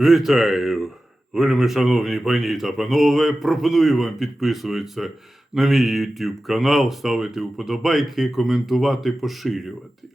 Вітаю, вельми шановні пані та панове. Пропоную вам підписуватися на мій YouTube канал, ставити вподобайки, коментувати, поширювати.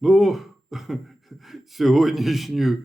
Ну, сьогоднішнє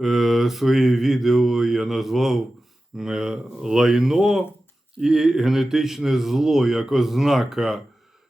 е, своє відео я назвав е, Лайно і генетичне зло як ознака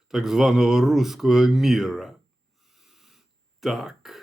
так званого руського міра. Так.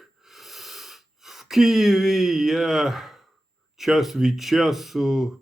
Києві я час від часу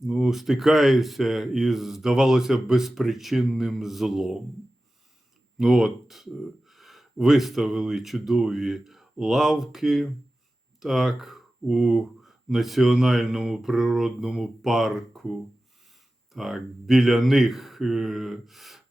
ну, стикаюся із, здавалося, безпричинним злом. Ну от, виставили чудові лавки так, у Національному природному парку. Так, біля них е,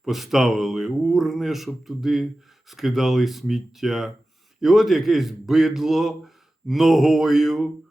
поставили урни, щоб туди скидали сміття. І от якесь бидло ногою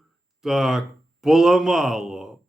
так поламало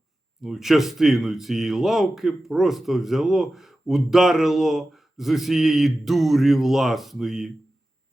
ну, частину цієї лавки, просто взяло, ударило з усієї дурі власної.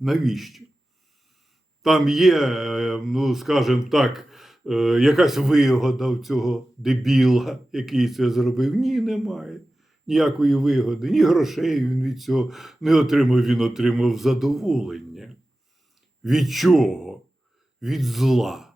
Навіщо? Там є, е, ну, скажімо так, е, якась вигода в цього дебіла, який це зробив. Ні, немає. Ніякої вигоди, ні грошей він від цього не отримав, він отримав задоволення. Від чого? Від зла.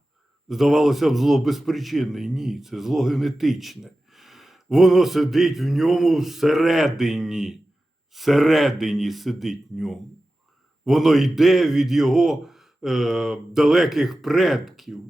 Здавалося б, зло безпричинне. Ні, це зло генетичне. Воно сидить в ньому всередині. Всередині сидить в ньому. Воно йде від його е, далеких предків,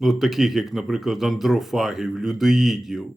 ну, таких, як, наприклад, андрофагів, людоїдів.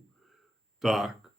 Так.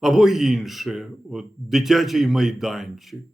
Або інше, от, дитячий майданчик.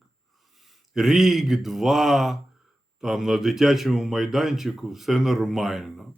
Рік, два, там на дитячому майданчику все нормально.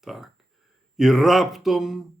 Так. І раптом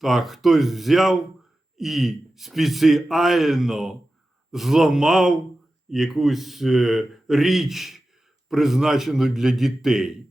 так, хтось взяв і спеціально зламав якусь е, річ, призначену для дітей.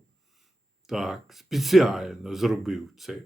Так, спеціально зробив це.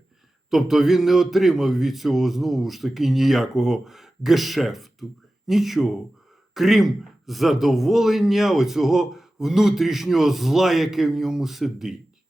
Тобто він не отримав від цього знову ж таки ніякого гешефту, нічого, крім задоволення оцього внутрішнього зла, яке в ньому сидить.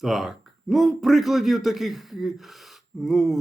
Так. Ну, прикладів таких ну,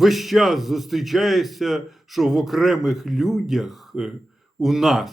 весь час зустрічається, що в окремих людях е, у нас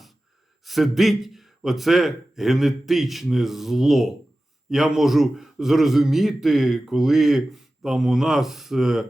сидить оце генетичне зло. Я можу зрозуміти, коли там у нас е,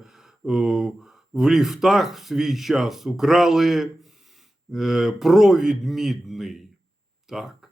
в ліфтах в свій час украли е, провід мідний. Так.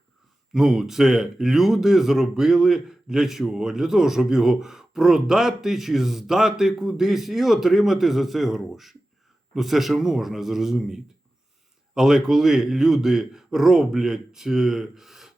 Ну, це люди зробили для чого? Для того, щоб його продати чи здати кудись і отримати за це гроші. Ну, це ще можна зрозуміти. Але коли люди роблять е,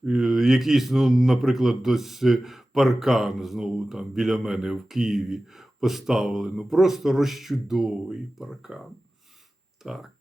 е, якийсь, ну, наприклад, ось е, паркан знову там біля мене в Києві поставили, ну просто розчудовий паркан. Так.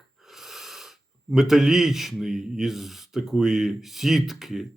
Металічний із такої сітки.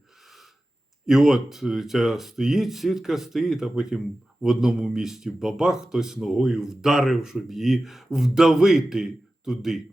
І от е, ця стоїть, сітка стоїть, а потім в одному місці бабах хтось ногою вдарив, щоб її вдавити туди.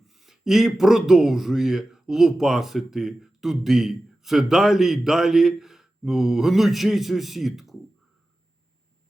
І продовжує лупасити туди. Все далі і далі, ну, гнучи цю сітку.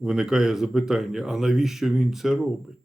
Виникає запитання: а навіщо він це робить?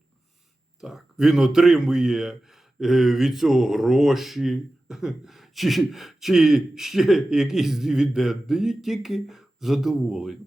Так, Він отримує від цього гроші, чи, чи ще якісь дивіденди, тільки задоволення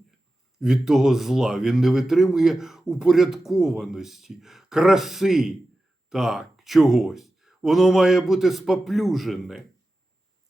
від того зла. Він не витримує упорядкованості, краси, так, чогось. Воно має бути споплюжене.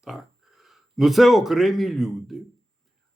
Так. Ну, це окремі люди.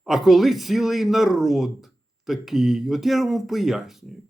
А коли цілий народ такий, от я вам пояснюю,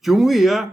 чому я е,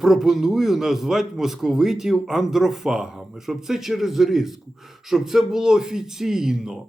пропоную назвати московитів андрофагами, щоб це через риску, щоб це було офіційно.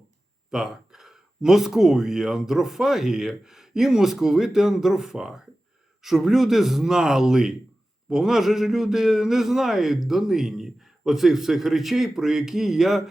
Так. Московія андрофагія і московити андрофаги. Щоб люди знали, бо в нас же люди не знають донині оцих всіх речей, про які я е,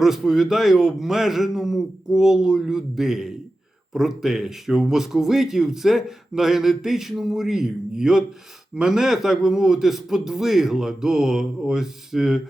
розповідаю обмеженому колу людей. Про те, що в московитів це на генетичному рівні. І от мене, так би мовити, сподвигла до ось е,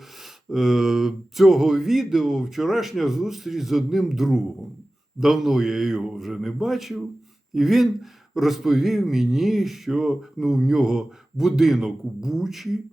е, цього відео вчорашня зустріч з одним другом. Давно я його вже не бачив. І він розповів мені, що ну, в нього будинок у Бучі,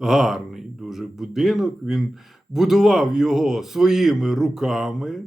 гарний дуже будинок. Він будував його своїми руками.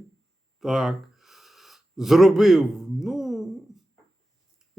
Так, зробив, ну,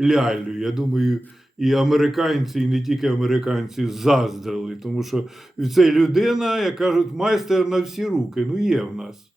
лялю. Я думаю, і американці, і не тільки американці заздрили, тому що це людина, як кажуть, майстер на всі руки. Ну, є в нас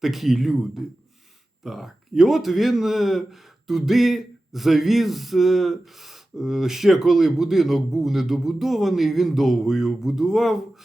такі люди. Так. І от він е, туди завіз, е, е, ще коли будинок був недобудований, він довго його будував,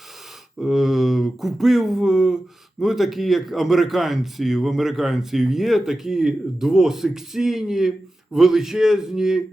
купив, ну, такі, як американці, в американців є, такі двосекційні, величезні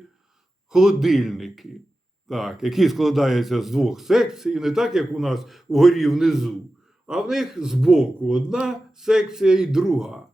холодильники, так, які складаються з двох секцій, не так, як у нас вгорі внизу, а в них збоку одна секція і друга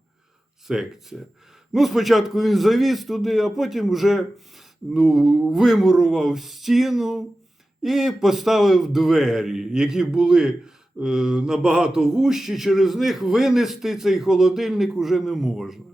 секція. Ну, спочатку він завіз туди, а потім вже ну, вимурував стіну і поставив двері, які були набагато вущі, через них винести цей холодильник уже не можна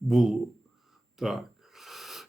було. Так.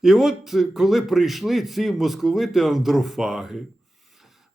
І от е, коли прийшли ці московити андрофаги,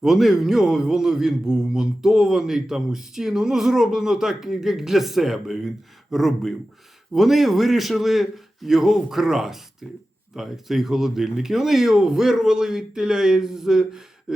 вони в нього, воно він був монтований там у стіну, ну, зроблено так, як для себе він робив. Вони вирішили його вкрасти, так, цей холодильник. І вони його вирвали від теля із е,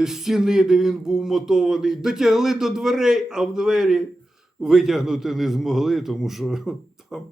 стіни, де він був мотований, дотягли до дверей, а в двері витягнути не змогли, тому що там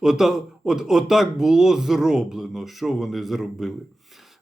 ота, от, отак було зроблено. Що вони зробили?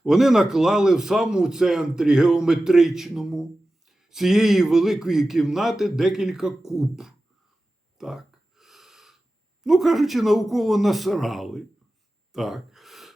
Вони наклали в самому центрі геометричному цієї великої кімнати декілька куб. Так. Ну, кажучи, науково насрали. Так.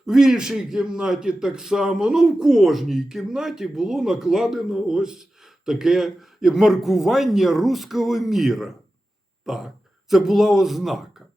В іншій кімнаті так само, ну, в кожній кімнаті було накладено ось таке маркування руського міра. Так. Це була ознака.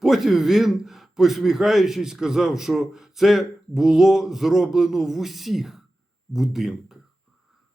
Потім він, посміхаючись, сказав, що це було зроблено в усіх будинках,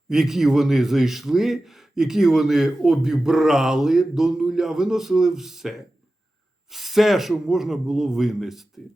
в які вони зайшли, які вони обібрали до нуля, виносили все. Все, що можна було винести.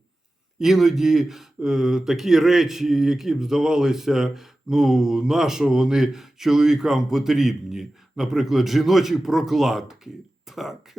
Іноді е, такі речі, які б здавалися, ну, нащо вони чоловікам потрібні. Наприклад, жіночі прокладки. Так.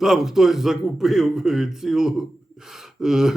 Там хтось закупив е, цілу е,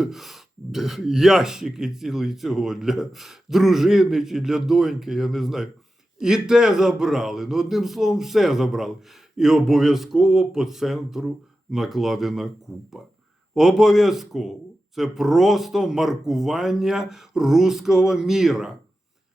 ящики цілий цього для дружини чи для доньки, я не знаю. І те забрали. Ну, одним словом, все забрали. І обов'язково по центру накладена купа. Обов'язково. Це просто маркування руського міра.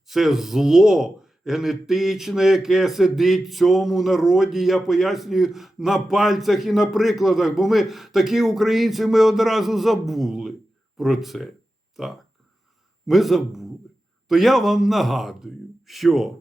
Це зло генетичне, яке сидить в цьому народі. Я пояснюю на пальцях і на прикладах, бо ми такі українці, ми одразу забули про це. Так. Ми забули. То я вам нагадую, що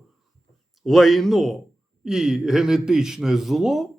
лайно і генетичне зло.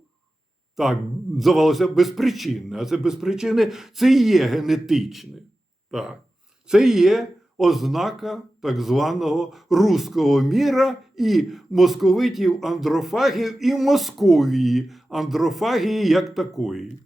Так, здавалося, безпричинне, а це без причини це і є генетичне. Так. Це є ознака так званого руського міра і московитів андрофагів, і Московії андрофагії як такої.